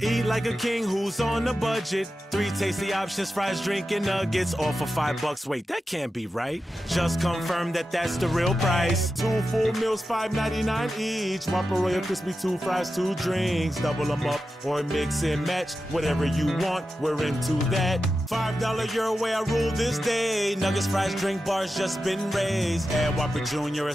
Eat like a king who's on a budget. Three tasty options, fries, drink, and nuggets. All for five bucks. Wait, that can't be right. Just confirm that that's the real price. Two full meals, five ninety nine each. Whopper Royal Crispy, two fries, two drinks. Double them up or mix and match. Whatever you want, we're into that. Five dollar your way, I rule this day. Nuggets, fries, drink bars just been raised. Add Whopper Jr. or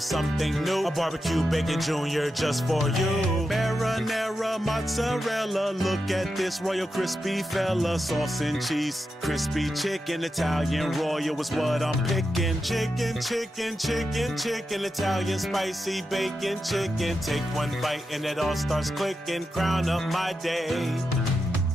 something new. A barbecue bacon Jr. just for you. Mozzarella. Look at this Royal Crispy fella. Sauce and cheese. Crispy chicken, Italian Royal is what I'm picking. Chicken, chicken, chicken, chicken. Italian spicy bacon chicken. Take one bite and it all starts clicking. Crown up my day.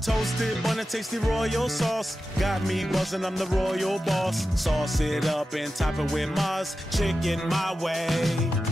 Toasted bun and tasty royal sauce. Got me buzzing, I'm the royal boss. Sauce it up and top it with Mars. Chicken my way.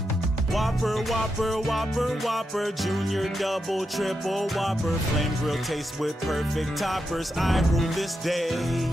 Whopper, Whopper, Whopper, Whopper, Junior, Double, Triple, Whopper, Flame Grill taste with perfect toppers. I rule this day.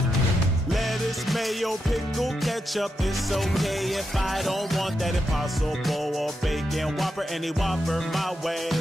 Lettuce, mayo, pickle, ketchup. It's okay if I don't want that impossible or bacon Whopper. Any Whopper my way.